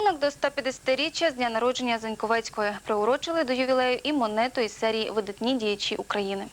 До 150-річчя з дня народження Заньковецької приурочили до ювілею і монету із серії Видатні діячі України.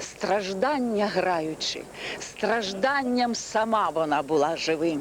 Страждання граючи, стражданням сама вона була живим.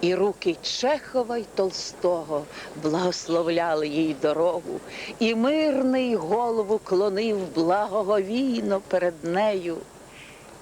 І руки Чехова й Толстого благословляли їй дорогу, і мирний голову клонив благоговійно перед нею.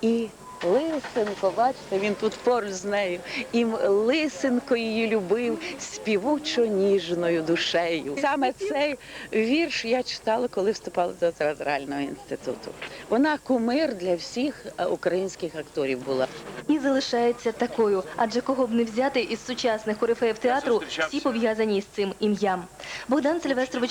І Лисенко, бачите, він тут поруч з нею. І Лисенко її любив співучо ніжною душею. Саме цей вірш я читала, коли вступала до театрального інституту. Вона кумир для всіх е, українських акторів була. І залишається такою, адже кого б не взяти із сучасних корифеїв театру, всі пов'язані з цим ім'ям. Богдан Сильвестрович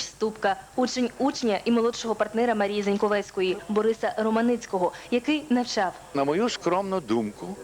Ступка, учень учня і молодшого партнера Марії Заньковецької, Бориса Романицького, який навчав. На мою скромну думку,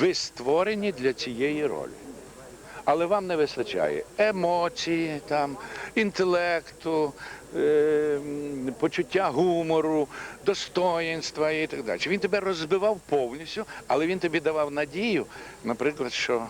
ви створені для цієї ролі. Але вам не вистачає емоції, там, інтелекту, е, почуття гумору, достоїнства і так далі. Він тебе розбивав повністю, але він тобі давав надію, наприклад, що,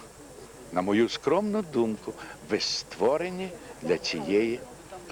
на мою скромну думку, ви створені для цієї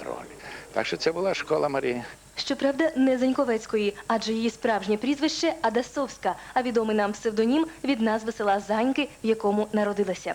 ролі. Так що це була школа Марії. Щоправда, не Заньковецької, адже її справжнє прізвище Адасовська, а відомий нам псевдонім від назви села Заньки, в якому народилася.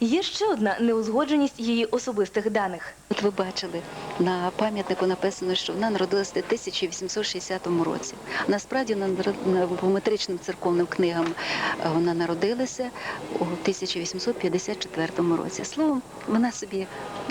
Є ще одна неузгодженість її особистих даних. От ви бачили, на пам'ятнику написано, що вона народилася в 1860 році. Насправді на, на по метричним церковним книгам е, вона народилася у 1854 році. Словом, вона собі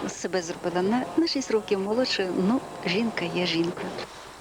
себе зробила на, на 6 років молодше. Ну, жінка є жінкою.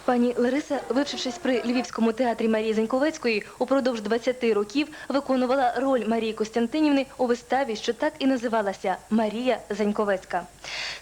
Пані Лариса, вивчившись при Львівському театрі Марії Заньковецької, упродовж 20 років виконувала роль Марії Костянтинівни у виставі, що так і називалася Марія Заньковецька.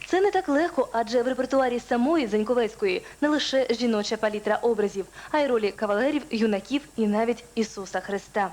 Це не так легко, адже в репертуарі самої Заньковецької не лише жіноча палітра образів, а й ролі кавалерів, юнаків і навіть Ісуса Христа.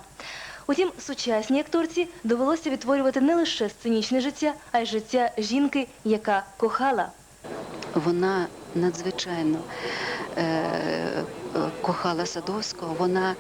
Утім, сучасній акторці довелося відтворювати не лише сценічне життя, а й життя жінки, яка кохала. Вона надзвичайно кохала Садовського. Вона,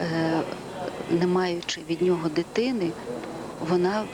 е, не маючи від нього дитини, вона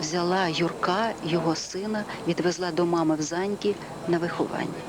взяла Юрка, його сина, відвезла до мами в Заньки на виховання.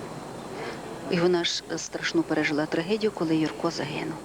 І вона ж страшну пережила трагедію, коли Юрко загинув.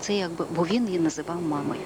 Це якби, бо він її називав мамою.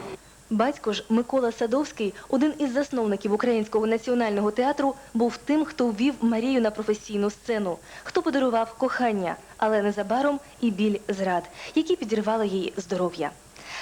Батько ж Микола Садовський, один із засновників Українського національного театру, був тим, хто ввів Марію на професійну сцену, хто подарував кохання, але незабаром і біль зрад, які підірвали їй здоров'я.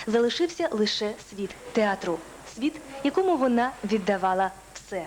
Залишився лише світ театру, світ, якому вона віддавала все.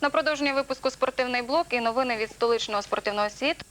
На продовження випуску спортивний блок і новини від столичного спортивного світу.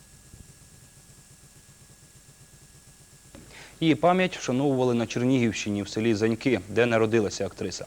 Її пам'ять вшановували на Чернігівщині в селі Заньки, де народилася актриса.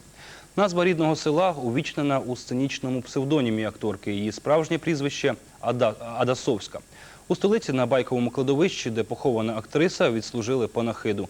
Назва рідного села увічнена у сценічному псевдонімі акторки. Її справжнє прізвище Ада... Адасовська. У столиці на байковому кладовищі, де похована актриса, відслужили панахиду.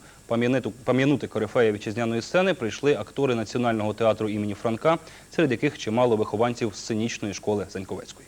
Пам'янути корифея вітчизняної сцени прийшли актори Національного театру імені Франка, серед яких чимало вихованців сценічної школи Заньковецької.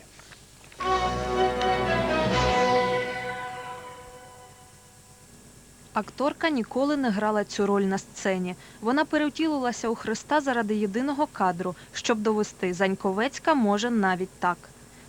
Акторка ніколи не грала цю роль на сцені. Вона перевтілилася у Христа заради єдиного кадру, щоб довести Заньковецька може навіть так.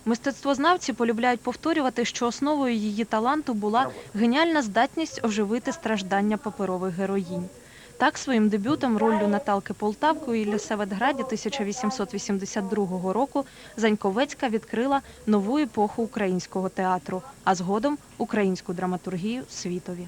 Мистецтвознавці полюбляють повторювати, що основою її таланту була геніальна здатність оживити страждання паперових героїнь. Так, своїм дебютом роллю Наталки Полтавки у Єлісаветграді 1882 року Заньковецька відкрила нову епоху українського театру, а згодом українську драматургію світові.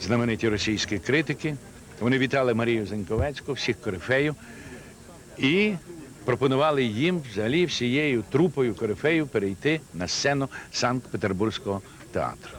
Знамениті російські критики. Вони вітали Марію Заньковецьку, всіх корифеїв, і пропонували їм взагалі всією трупою корифеїв перейти на сцену Санкт-Петербурзького театру.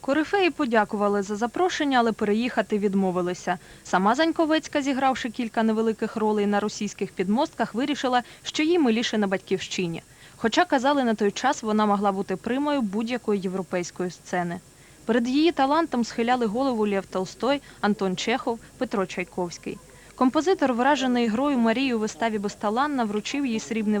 Корифеї подякували за запрошення, але переїхати відмовилися. Сама Заньковецька, зігравши кілька невеликих ролей на російських підмостках, вирішила, що їй миліше на батьківщині. Хоча казали на той час, вона могла бути примою будь-якої європейської сцени. Перед її талантом схиляли голову Лев Толстой, Антон Чехов, Петро Чайковський. Композитор, вражений грою Марії у виставі Безталанна, вручив їй срібний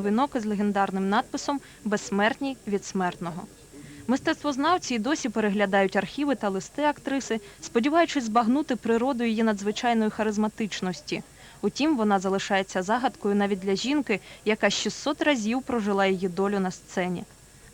вінок із легендарним надписом Безсмертній від смертного. Мистецтвознавці й досі переглядають архіви та листи актриси, сподіваючись збагнути природу її надзвичайної харизматичності. Утім, вона залишається загадкою навіть для жінки, яка 600 разів прожила її долю на сцені.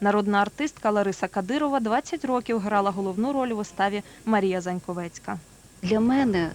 Народна артистка Лариса Кадирова 20 років грала головну роль у виставі Марія Заньковецька. Для мене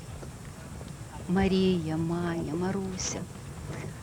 Марія, Маня, Маруся.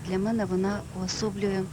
Для мене вона уособлює е,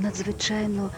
надзвичайно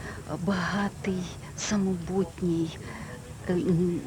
багатий, самобутній, е, н-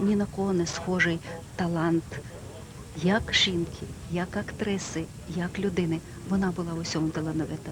ні на кого не схожий талант. Як жінки, як актриси, як людини. Вона була у всьому талановита.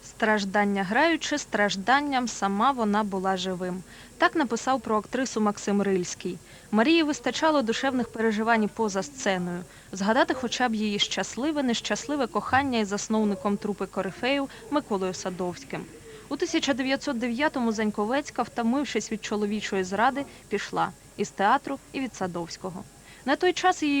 Страждання граючи, стражданням сама вона була живим. Так написав про актрису Максим Рильський. Марії вистачало душевних переживань поза сценою. Згадати хоча б її щасливе, нещасливе кохання із засновником трупи Корифеїв Миколою Садовським. У 1909-му Заньковецька, втомившись від чоловічої зради, пішла із театру і від Садовського. На той час її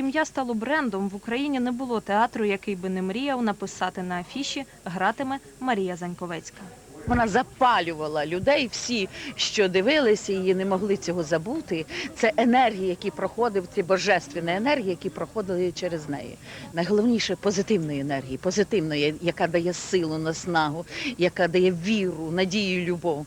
ім'я стало брендом. В Україні не було театру, який би не мріяв написати на афіші гратиме Марія Заньковецька. Вона запалювала людей, всі, що дивилися її, не могли цього забути. Це енергії, які проходили, ці божественні енергії, які проходили через неї. Найголовніше позитивної енергії, позитивної, яка дає силу, наснагу, яка дає віру, надію, любов.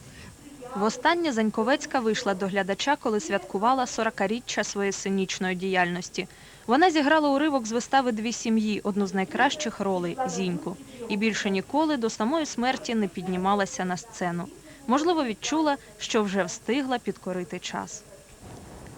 Востаннє Заньковецька вийшла до глядача, коли святкувала 40-річчя своєї сценічної діяльності. Вона зіграла уривок з вистави Дві сім'ї, одну з найкращих ролей Зіньку, і більше ніколи до самої смерті не піднімалася на сцену. Можливо, відчула, що вже встигла підкорити час.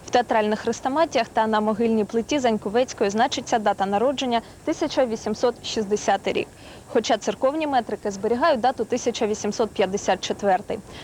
В театральних хрестоматіях та на могильній плиті Заньковецької значиться дата народження 1860 рік. Хоча церковні метрики зберігають дату 1854.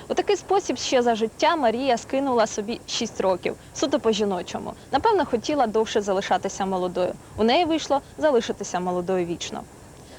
У такий спосіб ще за життя Марія скинула собі 6 років, суто по-жіночому. Напевно, хотіла довше залишатися молодою. У неї вийшло залишитися молодою вічно.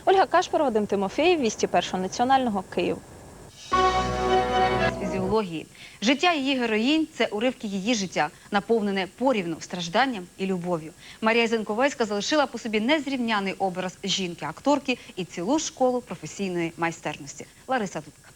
Ольга Кашпор, Вадим Тимофєєв, Вісті Першого національного, Київ. З. Життя її героїнь це уривки її життя, наповнене порівну стражданням і любов'ю. Марія Зенковецька залишила по собі незрівняний образ жінки-акторки і цілу школу професійної майстерності. Лариса Дудка.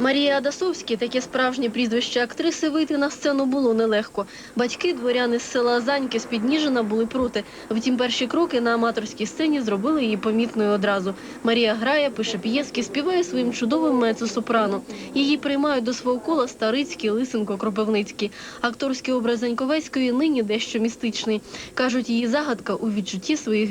Марія Адасовській, таке справжнє прізвище актриси, вийти на сцену було нелегко. Батьки, дворяни з села Заньки з Підніжина були проти. Втім, перші кроки на аматорській сцені зробили її помітною одразу. Марія грає, пише п'єски, співає своїм чудовим мецо-сопрано. Її приймають до свого кола Старицький, Лисенко, Кропивницький. Акторський образ Заньковецької нині дещо містичний. Кажуть, її загадка у відчутті своїх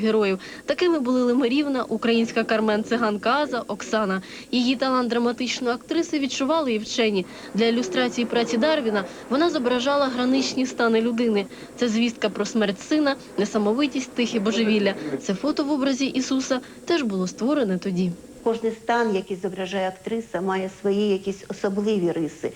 героїв. Такими були Лимарівна, українська Кармен Циганка Аза, Оксана. Її талант драматичної актриси відчували і вчені. Для ілюстрації праці Дарвіна вона зображала граничні стани людини. Це звістка про смерть сина, несамовитість, тихе божевілля. Це фото в образі Ісуса теж було створене тоді. Кожний стан, який зображає актриса, має свої якісь особливі риси.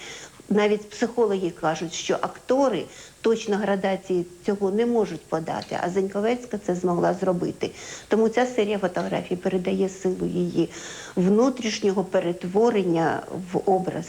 Навіть психологи кажуть, що актори точно градації цього не можуть подати, а Зеньковецька це змогла зробити. Тому ця серія фотографій передає силу її внутрішнього перетворення в образ.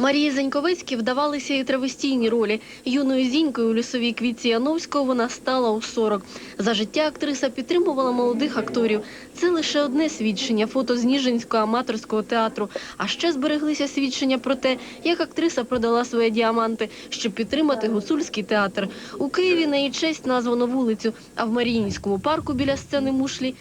Марії Заньковецькій вдавалися і травестійні ролі. Юною зінькою у лісовій квітці Яновського вона стала у 40. За життя актриса підтримувала молодих акторів. Це лише одне свідчення фото з Ніжинського аматорського театру. А ще збереглися свідчення про те, як актриса продала свої діаманти, щоб підтримати гуцульський театр. У Києві на її честь названо вулицю, а в Маріїнському парку біля сцени Мушлі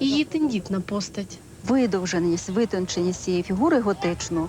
її тендітна постать. Видовженість, витонченість цієї фігури готичну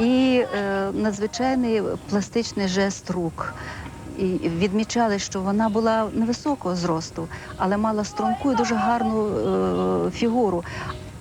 і е, надзвичайний пластичний жест рук. І відмічали, що вона була невисокого зросту, але мала струнку і дуже гарну е, фігуру.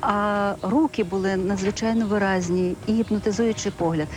А руки були надзвичайно виразні і гіпнотизуючий погляд.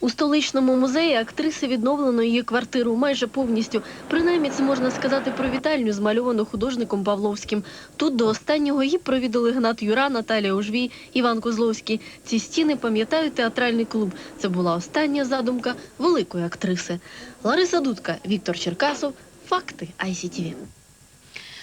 У столичному музеї актриси відновлено її квартиру майже повністю. Принаймні це можна сказати про вітальню, змальовану художником Павловським. Тут до останнього її провідали Гнат Юра, Наталія Ужвій, Іван Козловський. Ці стіни пам'ятають театральний клуб. Це була остання задумка великої актриси. Лариса Дудка, Віктор Черкасов. Факти ICTV.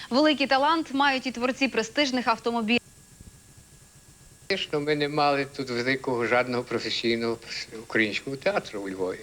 Великий талант мають і творці престижних автомобілів. Фактично, ми не мали тут великого жодного професійного українського театру у Львові.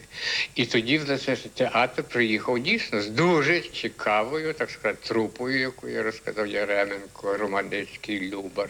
І тоді в цей театр приїхав дійсно з дуже цікавою, так сказати, трупою, яку я розказав Яременко, Романицький, Любар.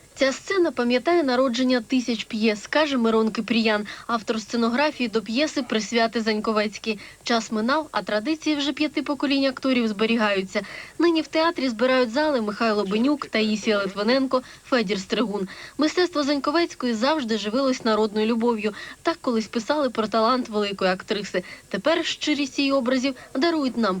Ця сцена пам'ятає народження тисяч п'єс, каже Мирон Кипріян, автор сценографії до п'єси Присвяти Заньковецькій. Час минав, а традиції вже п'яти поколінь акторів зберігаються. Нині в театрі збирають зали Михайло Бенюк, Таїсія Литвиненко, Федір Стригун. Мистецтво Заньковецької завжди живилось народною любов'ю. Так колись писали про талант великої актриси. Тепер щирість її образів дарують нам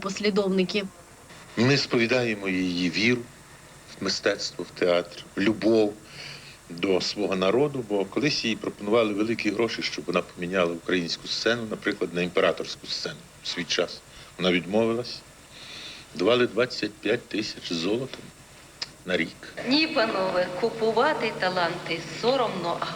послідовники. Ми сповідаємо її віру мистецтво, в театр, любов до свого народу, бо колись їй пропонували великі гроші, щоб вона поміняла українську сцену, наприклад, на імператорську сцену в свій час. Вона відмовилась. Давали 25 тисяч золотом на рік. Ні, панове, купувати таланти соромно, а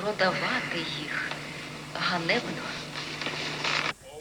продавати їх ганебно.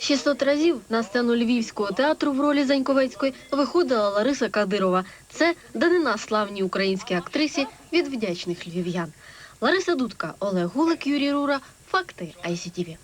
600 разів на сцену Львівського театру в ролі Заньковецької виходила Лариса Кадирова. Це данина славній українській актрисі від вдячних львів'ян. Лариса Дудка, Олег Гулик, Юрій Рура. Факти ICTV.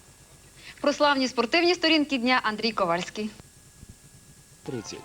Про славні спортивні сторінки дня Андрій Ковальський. 30.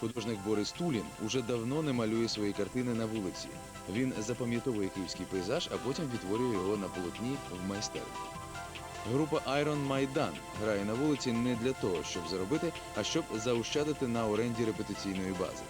Художник Борис Тулін уже давно не малює свої картини на вулиці. Він запам'ятовує київський пейзаж, а потім відтворює його на полотні в майстерні. Група Iron Майдан грає на вулиці не для того, щоб заробити, а щоб заощадити на оренді репетиційної бази.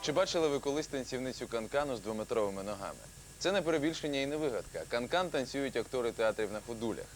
Чи бачили ви колись танцівницю канкану з двометровими ногами? Це не перебільшення і не вигадка. Канкан танцюють актори театрів на ходулях.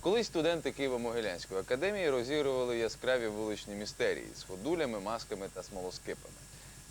Колись студенти Києво-Могилянської академії розігрували яскраві вуличні містерії з ходулями, масками та смолоскипами.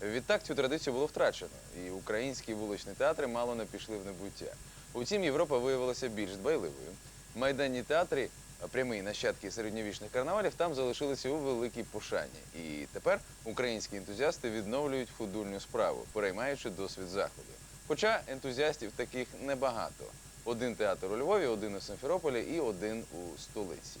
Відтак цю традицію було втрачено, і українські вуличні театри мало не пішли в небуття. Утім, Європа виявилася більш дбайливою. Майданні театри, прямі нащадки середньовічних карнавалів, там залишилися у великій пошані. І тепер українські ентузіасти відновлюють футбольну справу, переймаючи досвід заходу. Хоча ентузіастів таких небагато. Один театр у Львові, один у Симферополі і один у столиці.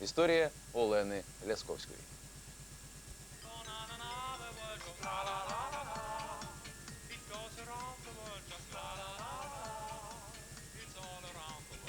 Історія Олени Лясковської.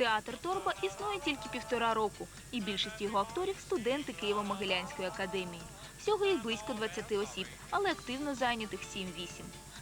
Театр Торба існує тільки півтора року, і більшість його акторів студенти Києво-Могилянської академії. Всього їх близько 20 осіб, але активно зайнятих 7-8.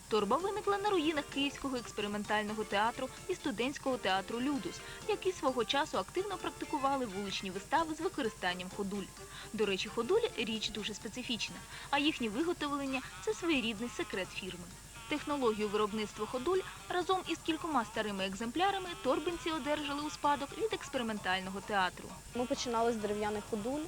Торба виникла на руїнах Київського експериментального театру і студентського театру Людус, які свого часу активно практикували вуличні вистави з використанням ходуль. До речі, ходуль річ дуже специфічна, а їхнє виготовлення це своєрідний секрет фірми. Технологію виробництва ходуль разом із кількома старими екземплярами торбинці одержали у спадок від експериментального театру. Ми починали з дерев'яних ходуль,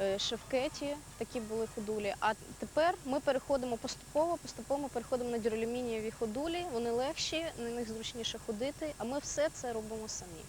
е, шевкеті, такі були ходулі. А тепер ми переходимо поступово, поступово переходимо на дюралюмінієві ходулі. Вони легші, на них зручніше ходити, а ми все це робимо самі.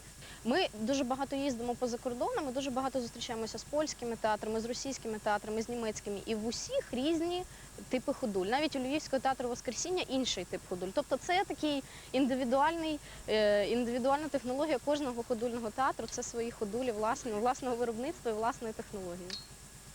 Ми дуже багато їздимо поза закордонам, ми дуже багато зустрічаємося з польськими театрами, з російськими театрами, з німецькими. І в усіх різні типи ходуль. Навіть у Львівського театру Воскресіння інший тип ходуль. Тобто це такий індивідуальний, е, індивідуальна технологія кожного ходульного театру. Це свої ходулі власного, власного виробництва і власної технології.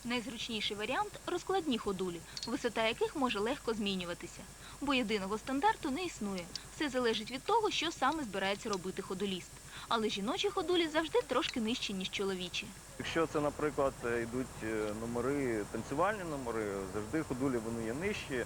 Найзручніший варіант розкладні ходулі, висота яких може легко змінюватися. Бо єдиного стандарту не існує. Все залежить від того, що саме збирається робити ходуліст. Але жіночі ходулі завжди трошки нижчі, ніж чоловічі. Якщо це, наприклад, йдуть е, номери, танцювальні номери, завжди ходулі вони є нижчі.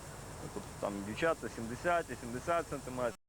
Тобто там дівчата 70-80 см,